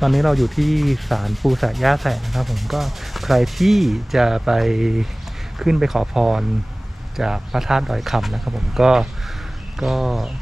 ตอนนี้เราอยู่ที่ศาลปูสะย่าแสงนะครับ ผมก็ใครที่จะไปขึ้นไปขอพรจากพระธาตุดอยคำนะครับ ผมก็ก็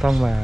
ต้องมา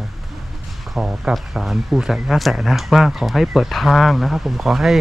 ขอกับศาลปูสะย่าแสงนะว่าขอให้เปิดทางนะครับ ผมขอให้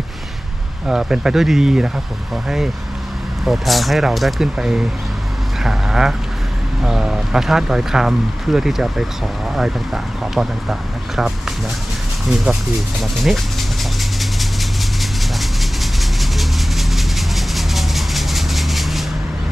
เอ่อเป็นไปด้วยดีนะครับ ผมขอให้เปิดทางให้เราได้ขึ้นไปหาพระธาตุดอยคำเพื่อที่จะไปขออะไรต่างๆ ขอพรต่างๆนะครับนะนี่ก็คือมาตรงนี้นะครับนะ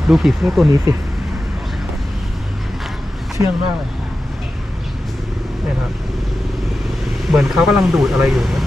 ดูผีเสื้อตัวนี้สิ เชื่องมากเลยเนี่ยครับ เหมือนเขากำลังดูดอะไรอยู่นะ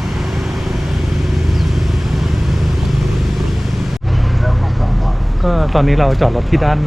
ก็ตอนนี้เราจอดรถที่ด้าน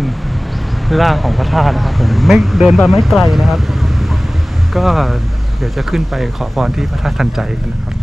ล่างของพระธาตุนะครับผมไม่เดินไปไม่ไกลนะครับ ก็เดี๋ยวจะขึ้นไปขอพรที่พระธาตุทันใจกันนะครับ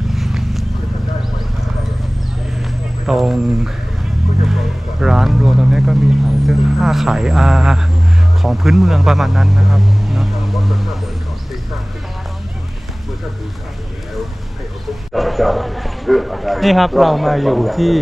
ตรง ร้านรวมตรงนี้ก็มีขายเสื้อผ้าขายอาของพื้นเมืองประมาณนั้นนะครับเนาะนี่ครับเรามาอยู่ที่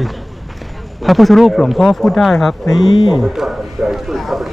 พระพุทธรูปหลวงพ่อพูดได้ครับ นี่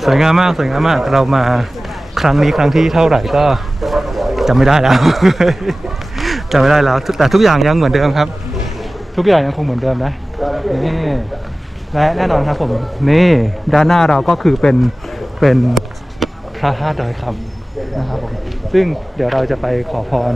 สวยงามมากสวยงามมาก เรามาครั้งนี้ครั้งที่เท่าไหร่ก็จำไม่ได้แล้วจำไม่ได้แล้ว แต่ทุกอย่างยังเหมือนเดิมครับ ทุกอย่างยังคงเหมือนเดิมนะนี่ และแน่นอนครับผมนี่ด้านหน้าเราก็คือเป็นเป็นพระธาตุดอยคำนะครับผมซึ่งเดี๋ยวเราจะไปขอพร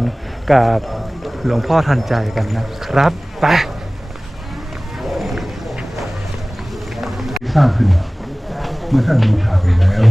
กับหลวงพ่อทันใจกันนะครับไปสร้างขึ้นเมื่อท่านบูชาไปแล้ว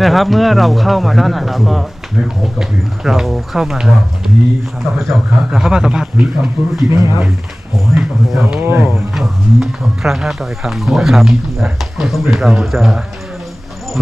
นี่ยครับ เมื่อเราเข้ามาด้านในแล้วก็เลยขอกราบเรียนเราเข้ามาว่าวันนี้ข้าพเจ้าค้าเราเข้ามาสัมผัสหรือทำธุรกิจนี่อะครัไรบขอให้ข้าพเจ้าโอ้ได้เงินก้อนนี้เข้าพระธาตุดอยขอคำให้นะครับมีทุกอย่างก็สำเร็จเราจะ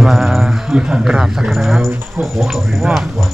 มาเมื่อท่านได้กราบสักการะแล้วก็ขอกราบเรียนได้ทุกวัน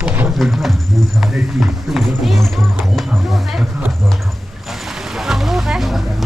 ก็ขอเชิญท่านบูชาได้ที่ตู้วัตถุมงคลของทางวัดพระธาตุดอยคำ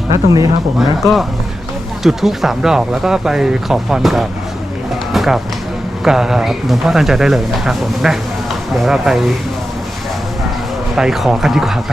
และตรงนี้ครับผมนะก็จุดทูปสามดอกแล้วก็ไปขอพรกับ กับกับหลวงพ่อทันใจได้เลยนะครับผมนะเดี๋ยวเราไป ไปขอกันดีกว่าไป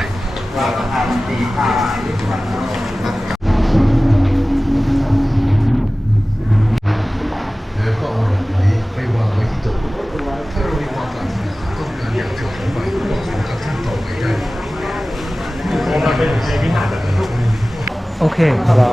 โอเค เรา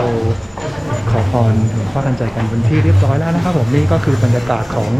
ขอพรหลวงพ่อทันใจกันเป็นที่เรียบร้อยแล้วนะครับ ผมนี่ก็คือบรรยากาศของ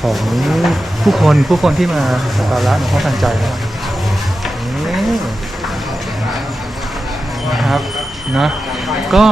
ของผู้คนผู้คนที่มาสักการะหลวงพ่อทันใจนะครับนะก็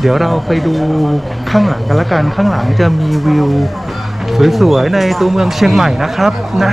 เดี๋ยวเราไปดูข้างหลังกันละกันข้างหลังจะมีวิวสวยๆในตัวเมืองเชียงใหม่นะครับนะ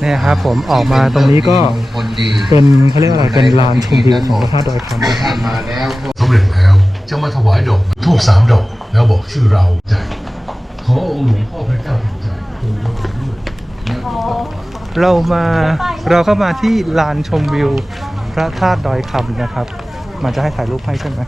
เนี่ยครับผมออกมาตรงนี้ก็เป็นเขาเรียกอะไรเป็นลานชมวิวของพระธาตุดอยคำ นะครับท่านมาแล้วสำเร็จแล้ว จะมาถวายดอกทูบสามดอก แล้วบอกชื่อเราใจ ขอองค์หลวงพ่อพระเจ้าทันใจทรงยกด้วยเรามาเราเข้ามาที่ลานชมวิว พระธาตุดอยคำนะครับ มันจะให้ถ่ายรูปให้ใช่ไหม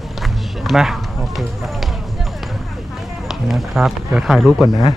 มา โอเคนะครับ เดี๋ยวถ่ายรูปก่อนนะ